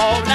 all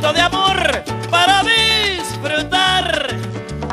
de amor para disfrutar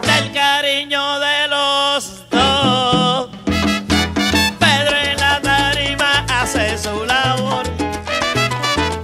del cariño de los dos. Pedro en la tarima hace su labor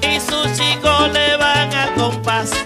y sus chicos le van al compás.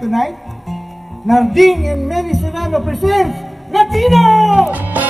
tonight, Nardine and Mary Serrano presents Latino!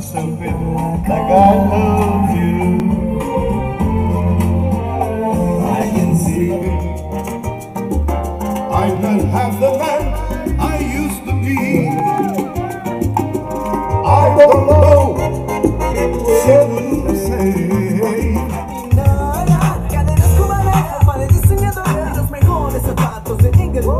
so stupid like I love you I can see I don't have the man I used to be I don't know what to say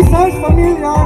this sounds familiar,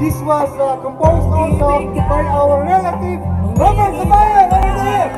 this was uh, composed also by our relative Robert Zabayan over there.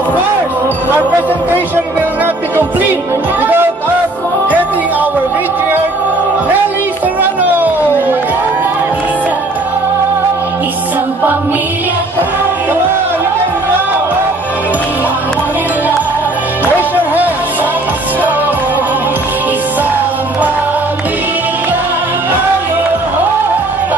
Of course, our presentation will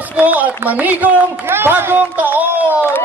Pasko at manigong bagong taon!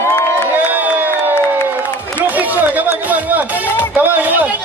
Yay! Group picture! Come on, come on, come on! Come on, come on!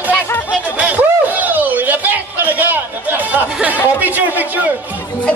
Oh, picture, picture!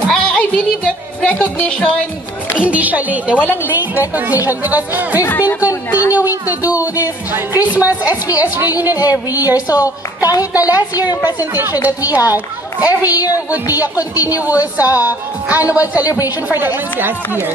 I, I believe that recognition, hindi siya late. Eh. Walang late recognition because we've been continuing to do this Christmas SBS reunion every year. So kahit na last year yung presentation that we had, every year would be a continuous uh, annual celebration for the Emens last year.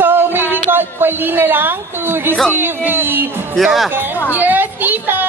So maybe call Pauline na lang to receive the Yeah. token. Yes, Tita!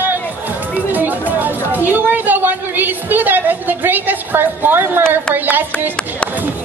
You were the one who really stood out as the greatest performer for last year's.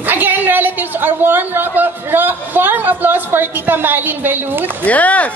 Again, relatives are warm, ro- ro- warm applause for Tita Malin Veluz. Yes!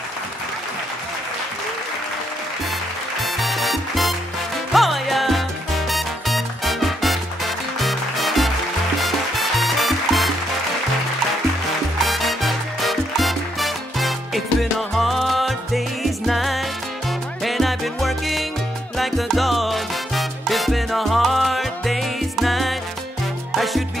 Should be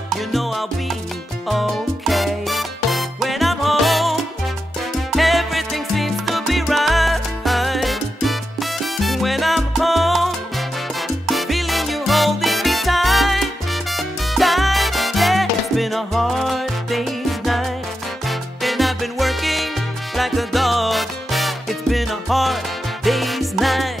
It's been a hard day's night.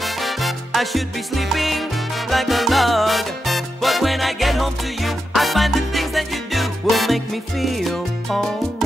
I should be sleeping like a log, but when I get home to you, I find the things that you do will make me feel alright.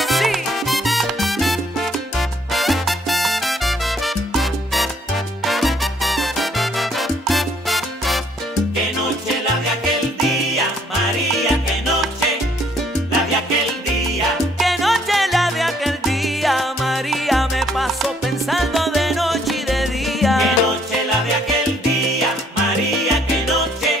pensando de noche y de día. Qué noche la de aquel día, María, qué noche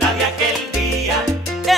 la de aquel día.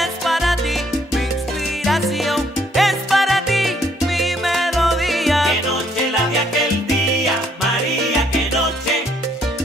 Es para ti mi inspiración, es para ti mi melodía. Qué noche la de aquel día, María, qué noche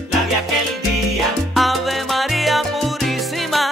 la de aquel día. Ave María purísima,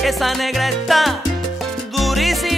esa negra está durísima.